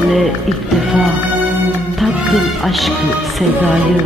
Seninle ilk defa tattım aşkı, sevdayı.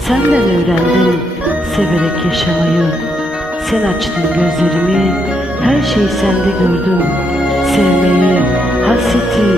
Senden öğrendim severek yaşamayı. Sen açtın gözlerimi, her şeyi sende gördüm. Sevmeyi, hasreti,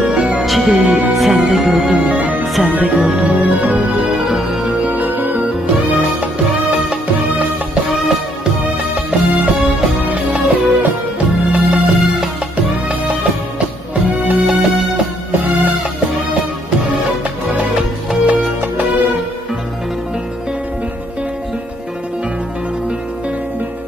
çileyi sende gördüm, sende gördüm.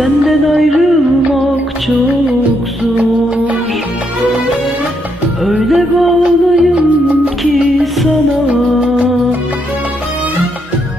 Senden ayrılmak çok zor. Öyle bağlıyım ki sana.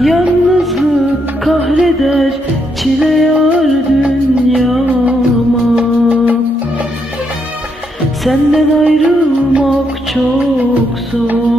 Yalnızlık kahreder çile yar dünyama. Senden ayrılmak çok zor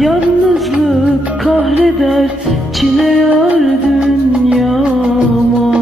Yalnızlık kahreder çile yar dünyama.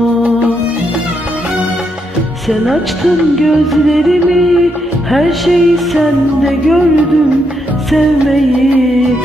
Sen açtın gözlerimi her şeyi sende gördüm sevmeyi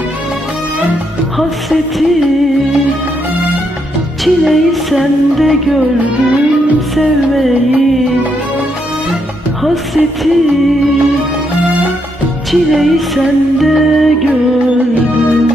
Hasreti. Çileyi sende gördüm sevmeyi Hasreti çileyi sende gördüm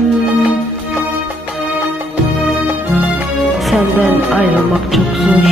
Senden ayrılmak çok zor.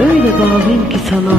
Öyle bağlıyım ki sana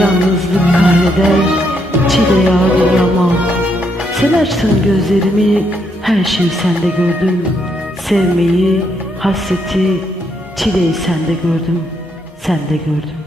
Yalnızlık kahreder Çile yağdı yama. Sen açtın gözlerimi Her şeyi sende gördüm Sevmeyi, hasreti Çileyi sende gördüm Sende gördüm